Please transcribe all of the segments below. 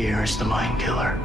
Fear is the mind killer.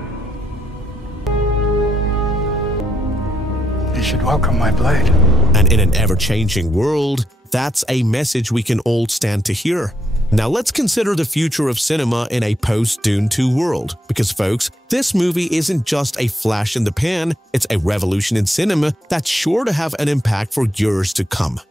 You should welcome my blade. And in an ever-changing world, that's a message we can all stand to hear. Now let's consider the future of cinema in a post-Dune 2 world, because folks, this movie isn't just a flash in the pan, it's a revolution in cinema that's sure to have an impact for years to come.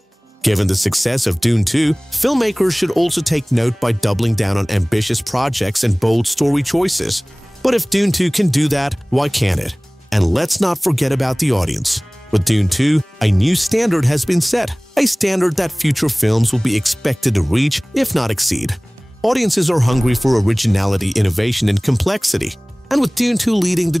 Given the success of Dune 2, filmmakers should also take note by doubling down on ambitious projects and bold story choices. But if Dune 2 can do that, why can't it? And let's not forget about the audience. With Dune 2, a new standard has been set, a standard that future films will be expected to reach, if not exceed. Audiences are hungry for originality, innovation, and complexity. And with Dune 2 leading the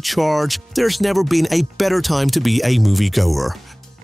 charge, there's never been a better time to be a moviegoer.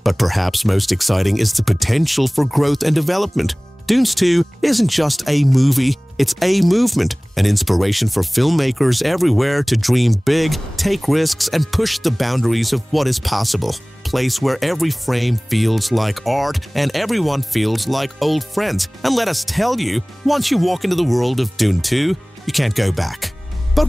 But perhaps most exciting is the potential for growth and development. Dunes 2 isn't just a movie, it's a movement, an inspiration for filmmakers everywhere to dream big, take risks, and push the boundaries of what is possible place where every frame feels like art and everyone feels like old friends. And let us tell you, once you walk into the world of Dune 2, you can't go back. But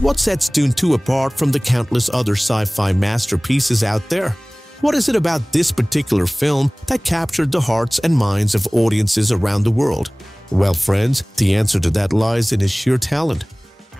what sets Dune 2 apart from the countless other sci-fi masterpieces out there? What is it about this particular film that captured the hearts and minds of audiences around the world? Well, friends, the answer to that lies in his sheer talent.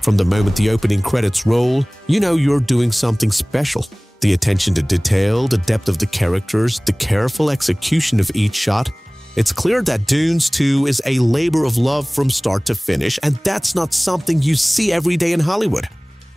From the moment the opening credits roll, you know you're doing something special. The attention to detail, the depth of the characters, the careful execution of each shot. It's clear that Dunes 2 is a labor of love from start to finish, and that's not something you see every day in Hollywood.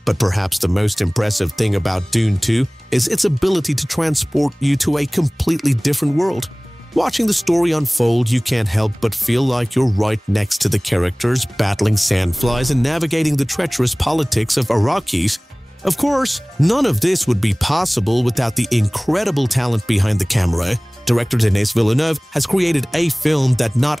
But perhaps the most impressive thing about Dune 2 is its ability to transport you to a completely different world. Watching the story unfold, you can't help but feel like you're right next to the characters, battling sandflies and navigating the treacherous politics of Arrakis. of course, none of this would be possible without the incredible talent behind the camera. Director Denis Villeneuve has created a film that not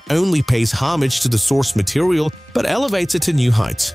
only pays homage to the source material, but elevates it to new heights.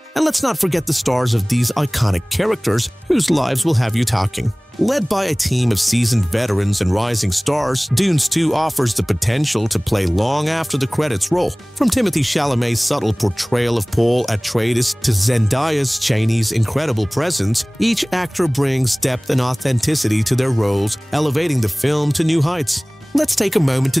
And let's not forget the stars of these iconic characters whose lives will have you talking. Led by a team of seasoned veterans and rising stars, Dunes 2 offers the potential to play long after the credits roll. From Timothée Chalamet's subtle portrayal of Paul Atreides to Zendaya's Chani's incredible presence, each actor brings depth and authenticity to their roles, elevating the film to new heights. Let's take a moment to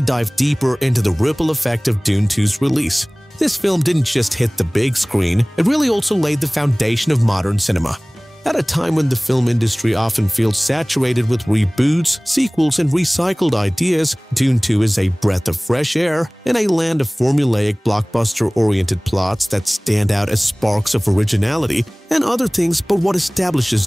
dive deeper into the ripple effect of Dune 2's release. This film didn't just hit the big screen, it really also laid the foundation of modern cinema. At a time when the film industry often feels saturated with reboots, sequels, and recycled ideas, Dune 2 is a breath of fresh air in a land of formulaic blockbuster-oriented plots that stand out as sparks of originality and other things but what establishes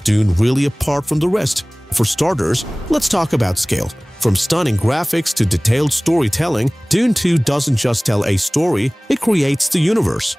Dune really apart from the rest. For starters, let's talk about scale. From stunning graphics to detailed storytelling, Dune 2 doesn't just tell a story, it creates the universe.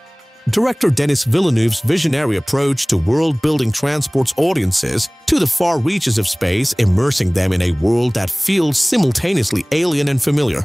Director Denis Villeneuve's visionary approach to world-building transports audiences to the far reaches of space, immersing them in a world that feels simultaneously alien and familiar.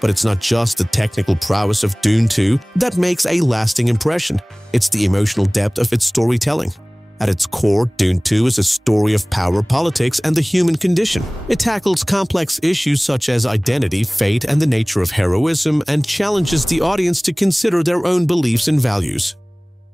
But it's not just the technical prowess of Dune 2 that makes a lasting impression, it's the emotional depth of its storytelling. At its core, Dune 2 is a story of power, politics, and the human condition. It tackles complex issues such as identity, fate, and the nature of heroism, and challenges the audience to consider their own beliefs and values.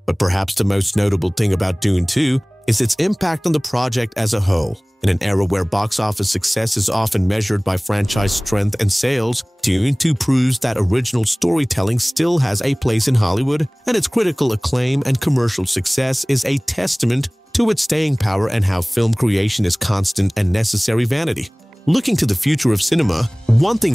But perhaps the most notable thing about Dune 2 is its impact on the project as a whole. In an era where box office success is often measured by franchise strength and sales, Dune 2 proves that original storytelling still has a place in Hollywood, and its critical acclaim and commercial success is a testament to its staying power and how film creation is constant and necessary vanity. Looking to the future of cinema, one thing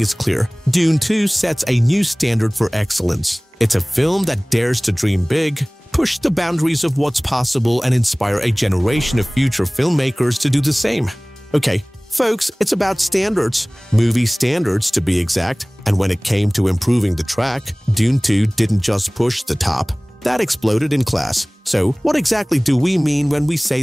is clear, Dune 2 sets a new standard for excellence. It's a film that dares to dream big, push the boundaries of what's possible and inspire a generation of future filmmakers to do the same. Okay, folks, it's about standards, movie standards to be exact, and when it came to improving the track, Dune 2 didn't just push the top. That exploded in class. So, what exactly do we mean when we say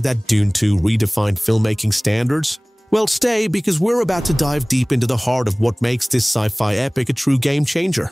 that Dune 2 redefined filmmaking standards? Well, stay because we're about to dive deep into the heart of what makes this sci-fi epic a true game changer.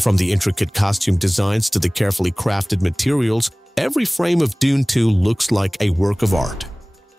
From the intricate costume designs to the carefully crafted materials, every frame of Dune 2 looks like a work of art.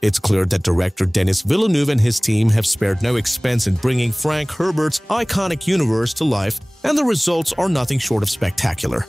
It's clear that director Denis Villeneuve and his team have spared no expense in bringing Frank Herbert's iconic universe to life, and the results are nothing short of spectacular.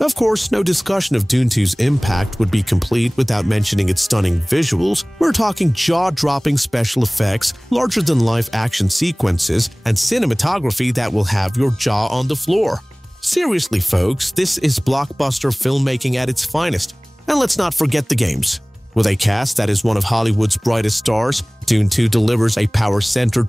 Of course, no discussion of Dune 2's impact would be complete without mentioning its stunning visuals. We're talking jaw-dropping special effects, larger-than-life action sequences, and cinematography that will have your jaw on the floor. Seriously, folks, this is blockbuster filmmaking at its finest. And let's not forget the games. With a cast that is one of Hollywood's brightest stars, Dune 2 delivers a power-centered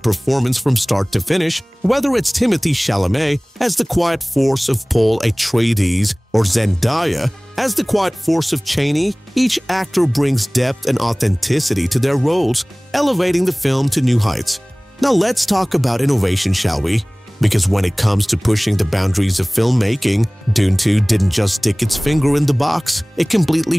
performance from start to finish, whether it's Timothée Chalamet as the quiet force of Paul Atreides or Zendaya as the quiet force of Chani, each actor brings depth and authenticity to their roles, elevating the film to new heights. Now let's talk about innovation, shall we? Because when it comes to pushing the boundaries of filmmaking, Dune 2 didn't just stick its finger in the box, it completely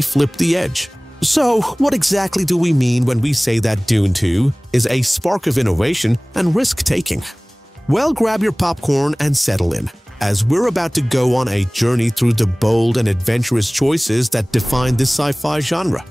flipped the edge. So, what exactly do we mean when we say that Dune 2 is a spark of innovation and risk-taking? Well, grab your popcorn and settle in, as we're about to go on a journey through the bold and adventurous choices that define this sci-fi genre.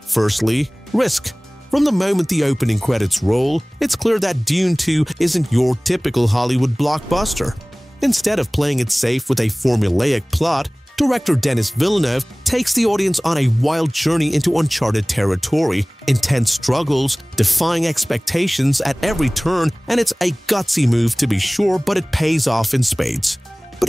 Firstly, risk. From the moment the opening credits roll, it's clear that Dune 2 isn't your typical Hollywood blockbuster. Instead of playing it safe with a formulaic plot, Director Denis Villeneuve takes the audience on a wild journey into uncharted territory, intense struggles, defying expectations at every turn, and it's a gutsy move to be sure, but it pays off in spades. But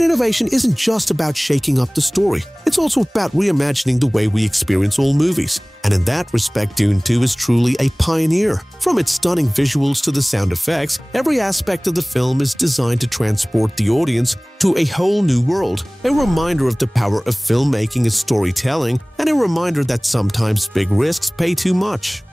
innovation isn't just about shaking up the story. It's also about reimagining the way we experience all movies. And in that respect, Dune 2 is truly a pioneer. From its stunning visuals to the sound effects, every aspect of the film is designed to transport the audience to a whole new world, a reminder of the power of filmmaking and storytelling, and a reminder that sometimes big risks pay too much.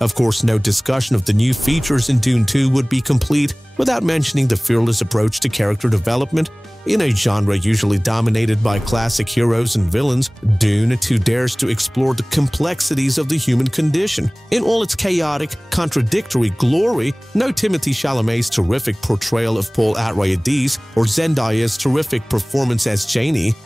Of course, no discussion of the new features in Dune 2 would be complete without mentioning the fearless approach to character development in a genre usually dominated by classic heroes and villains, Dune 2 dares to explore the complexities of the human condition. In all its chaotic, contradictory glory, no Timothée Chalamet's terrific portrayal of Paul Atreides or Zendaya's terrific performance as Chani,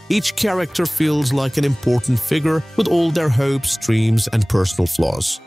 each character feels like an important figure with all their hopes, dreams, and personal flaws.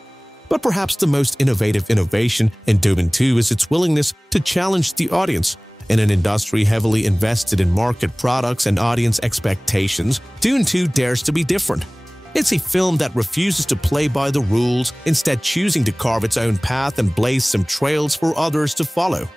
But perhaps the most innovative innovation in Dune 2 is its willingness to challenge the audience in an industry heavily invested in market products and audience expectations, Dune 2 dares to be different. It's a film that refuses to play by the rules, instead choosing to carve its own path and blaze some trails for others to follow.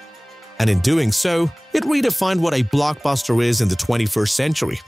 And in doing so, it redefined what a blockbuster is in the 21st century.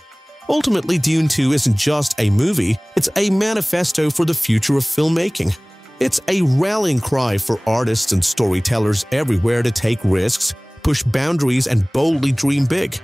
Ultimately, Dune 2 isn't just a movie, it's a manifesto for the future of filmmaking. It's a rallying cry for artists and storytellers everywhere to take risks, push boundaries and boldly dream big.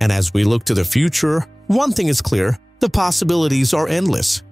And as we look to the future, one thing is clear, the possibilities are endless.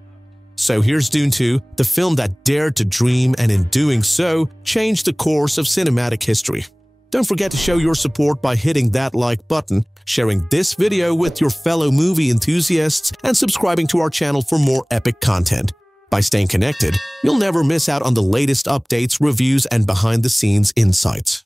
So here's Dune 2, the film that dared to dream and in doing so, changed the course of cinematic history. Don't forget to show your support by hitting that like button, sharing this video with your fellow movie enthusiasts, and subscribing to our channel for more epic content. By staying connected, you'll never miss out on the latest updates, reviews, and behind-the-scenes insights.